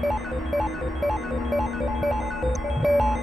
Thank you.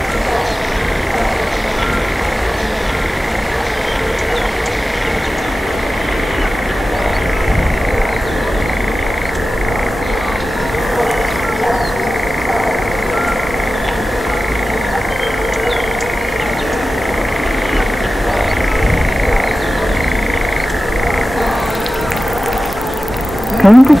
Remember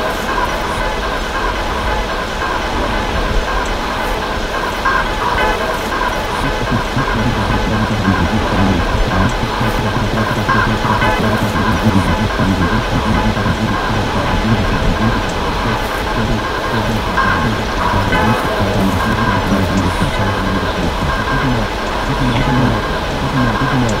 Thank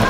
you.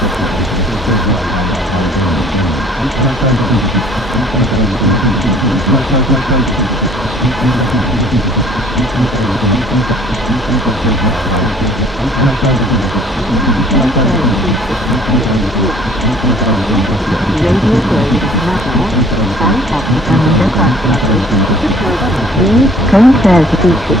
左方向に進まจากประจำและความประสงค์ที่เธอได้นี้เขาจะติดติด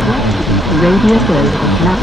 Radio World is not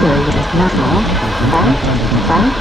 law, public, public,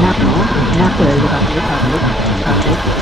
radio World is public, public, public, public, public,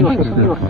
Raid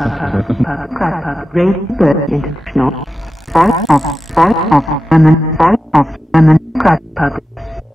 Crap up, race, bird, international. Voice of, voice of, women, voice of, women, crap up.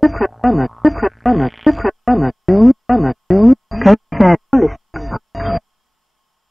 The programmer, the programmer, the programmer, the programmer, the programmer, the programmer,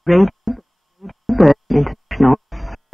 Radio, bird, international.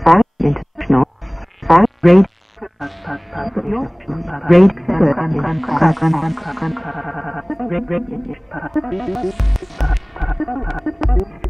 Voice, international. Voice, radio, Raid Raid